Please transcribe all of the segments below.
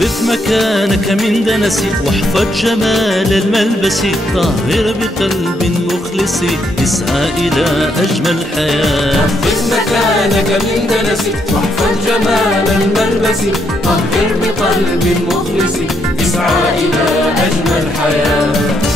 من دنس واحفظ جمال الملبس طاهر بقلب مخلص اسعى إلى أجمل حياة نظف مكانك من دنس واحفظ جمال الملبس طهر بقلب مخلص اسعى إلى أجمل حياة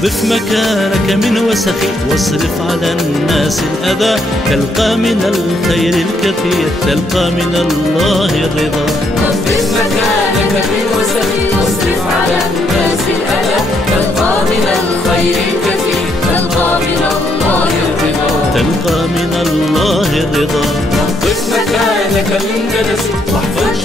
نظف مكانك من وسخ واصرف على الناس الأذى. تلقى من الخير الكثير تلقى من الله الرضا. نظف مكانك من وسخ واصرف على الناس الأذى. تلقى من الخير الكثير تلقى من الله الرضا. تلقى من الله الرضا. نظف مكانك من دنس واحفظ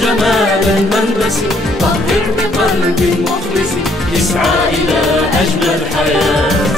جمال الملبس طهر بقلب مخلص. يسعى إلى أجمل حياة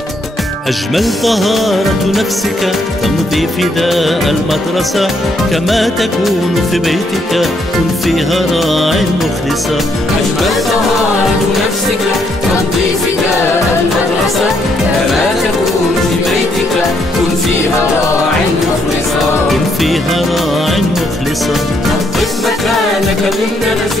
أجمل طهارة نفسك تمضي فداء المدرسة كما تكون في بيتك كن فيها راع مخلصة أجمل طهارة نفسك تمضي فداء المدرسة كما تكون في بيتك كن فيها راع مخلصا كن فيها راع مخلصة نظف مكانك دنس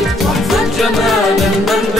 واحفظ جمال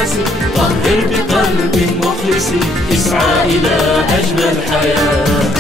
الملبس طهر بقلب مخلص اسعى إلى أجمل حياة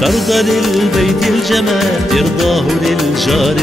ترضى للبيت الجمال ترضاه للجار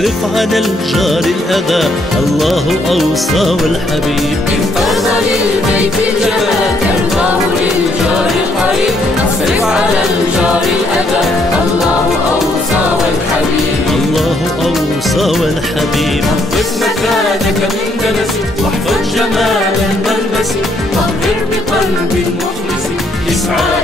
اصرف على الجار الأذى. الله أوصى والحبيب. إن ترضى للبيت الجمال ترضاه للجار القريب. أصرف على الجار الأذى. الله أوصى والحبيب. الله أوصى والحبيب. نظف مكانك من دنس واحفظ جمال الملبس. طهر بقلب مخلص يسعى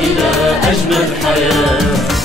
إلى أجمل حياة.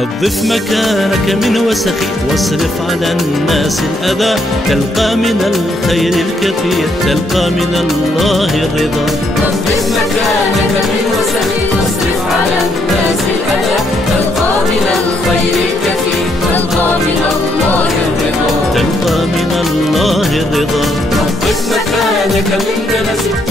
نظف مكانك من وسخ واصرف على الناس الأذى. تلقى من الخير الكثير تلقى من الله الرضا. نظف مكانك من وسخ واصرف على الناس الأذى. تلقى من الخير الكثير تلقى من الله الرضا. تلقى من الله الرضا. نظف مكانك من دنس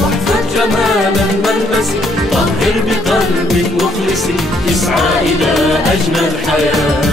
واحفظ جمال الملبس طهر with fire.